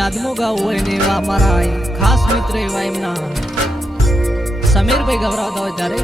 યાદમાં ગાવું હોય ને એવા અમારા ખાસ મિત્ર એવા એમના. સમીરભાઈ ગભરાવતા હોય ત્યારે.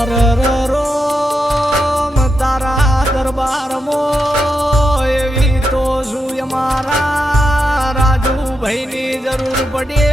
અરરરોમ દરબારમાં એવી તો શું અમારા રાજુભાઈની જરૂર પડે.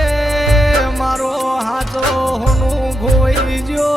મારો હાથો હોનું ખોઈ જો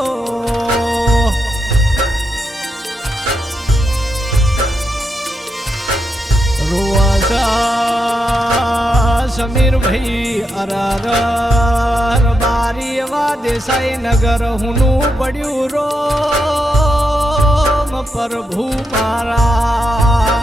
રોવાસા સમીરભાઈ અરાર બારી એવા દેસાઈ નગર હુનું પડ્યું રોમ પ્રભુ મારા.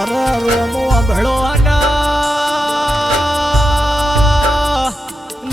અરે રોમો અભળો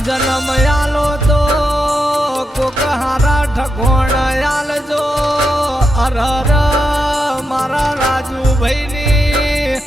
જન્મ આલો તો કોક હારા ઠકોણ આલજો. અરર મારા રાજુભાઈની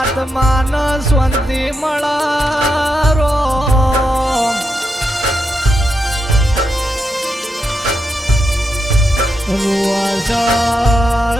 આત્માન સ્વંતિ મળરો.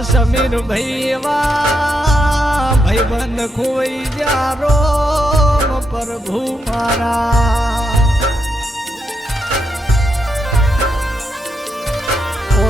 સમીર ભૈવા ભાઈબંધ ખોઈ જારો પ્રભુ મારા.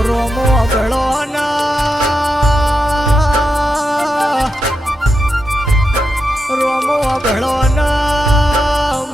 રોમો અગળો રોમો અગળો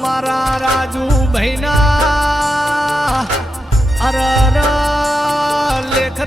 મારા રાજુ ભાઈના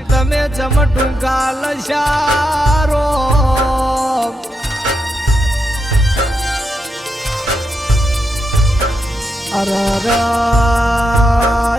તમે ચમટુંકા લશારો અરર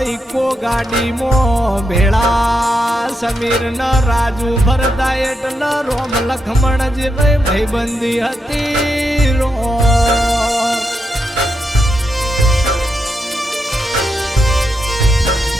ઇકો ગાડીમાં ભેળા સમીર ન રાજુ ભરતા એટલ રોમ લખમણ જે ભાઈબંધી હતી રો.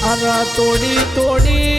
અર, તોડી તોડી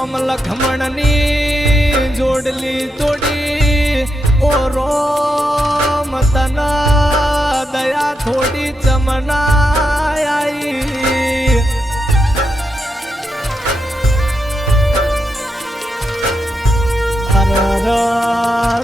રોમ લખમણની જોડલી તોડી, ઓ રોમ તના દયા થોડી ચમનાઈ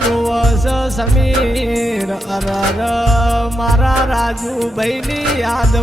રોસ સમીર, અરર મારા રાજુભાઈની યાદ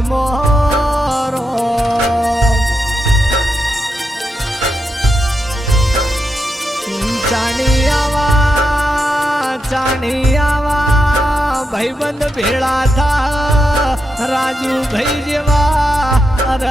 ચાણી આવા ચાણી આવા, ભાઈબંધ ભેળા થા રાજુ ભાઈ જેવા, અર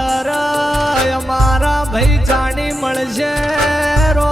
અમારા ભાઈ ચાણી મળશે રો.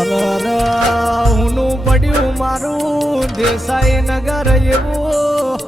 અર હુનું પડ્યું મારું દેસાઈ નગર એવું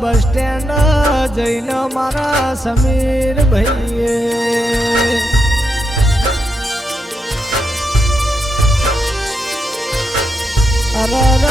બસ સ્ટેન્ડ જઈને મારા સમીર ભાઈએ. અરર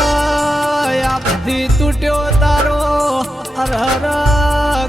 બધી તૂટ્યો તારો. અરર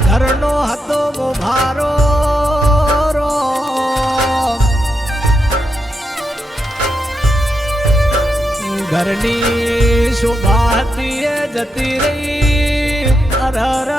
ઘરનો હતો મોભારો. ઘરની શોભા હતી એ જતી રહી. અરર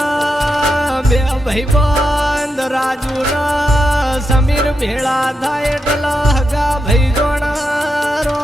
બે ભાઈબંધ રાજુ ના સમીર ભેળા થાય એટલા હગા ભાઈ જોણારો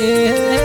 એ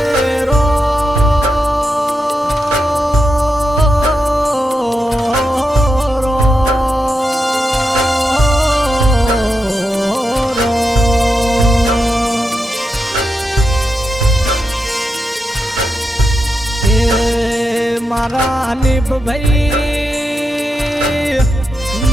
હનીફ ભાઈ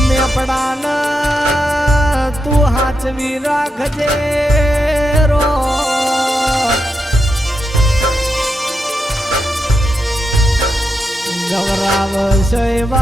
મેપડાના તું હાચવી રાખજે રો. ગૌરાવ સેવા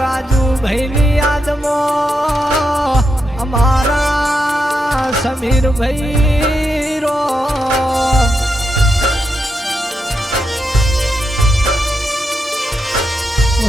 રાજુ ભાઈની યાદ અમારા સમીર ભાઈ રો.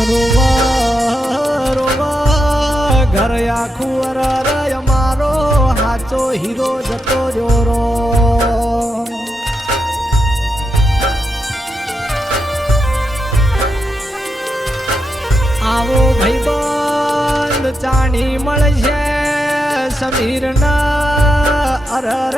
રોવા રોવા, ઘર આખું મારો હાચો હીરો જતો જોરો આવો ભાઈબંધ ચાણી મળશે સમીર ના અરર,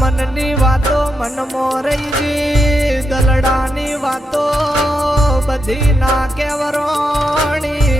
મનની વાતો મનમાં રહી ગઈ બધી ના કેવરોણી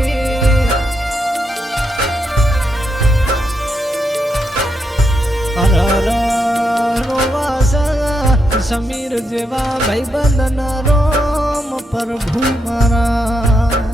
સમીર જેવા ભાઈબંધ રોમ પ્રભુ મારા